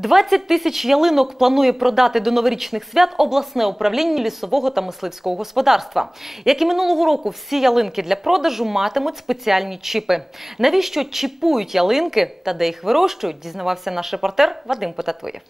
20 тисяч ялинок планує продати до новорічних свят обласне управління лісового та мисливського господарства. Як і минулого року, всі ялинки для продажу матимуть спеціальні чіпи. Навіщо чіпують ялинки та де їх вирощують, дізнавався наш репортер Вадим Потатуєв.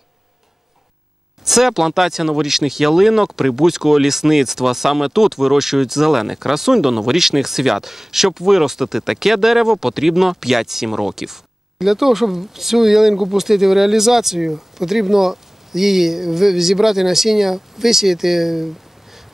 Це плантація новорічних ялинок прибузького лісництва. Саме тут вирощують зелених красунь до новорічних свят. Щоб виростити таке дерево, потрібно 5-7 років. Для того, щоб цю ялинку пустити в реалізацію, потрібно її зібрати насіння, висіяти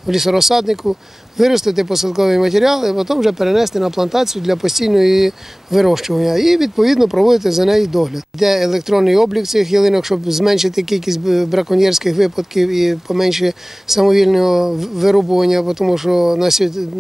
в лісорозсаднику, виростити посадковий матеріал і потім вже перенести на плантацію для постійного вирощування і відповідно проводити за нею догляд. Йде електронний облік цих ялинок, щоб зменшити кількість браконьєрських випадків і поменше самовільного вирубування, тому що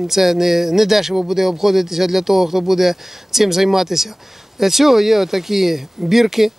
це не, не дешево буде обходитися для того, хто буде цим займатися. Для цього є такі бірки,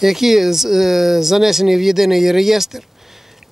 які е, занесені в єдиний реєстр.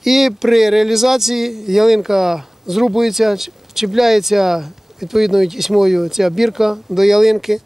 І при реалізації ялинка зрубується, чіпляється відповідною тісьмою ця бірка до ялинки,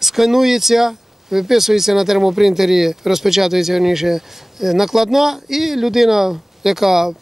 сканується, виписується на термопринтері, розпечатується верніше, е, накладна, і людина, яка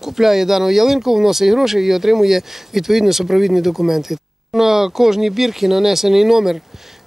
купляє дану ялинку, вносить гроші і отримує відповідно супровідні документи. На кожній бірці нанесений номер,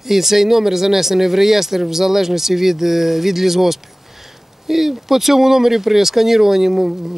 і цей номер занесений в реєстр в залежності від, е, від лісгоспів. І по цьому номері при сканіруванні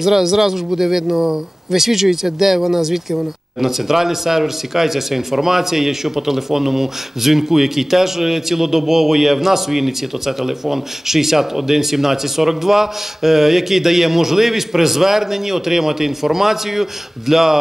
зра- зразу ж буде видно, висвічується, де вона, звідки вона. На центральний сервер стікається вся інформація, є що по телефонному дзвінку, який теж е, цілодобово є. В нас у Вінниці то це телефон 61 17 42, е, який дає можливість при зверненні отримати інформацію для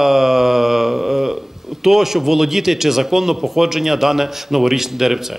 е, того, щоб володіти чи законно походження дане новорічне деревце.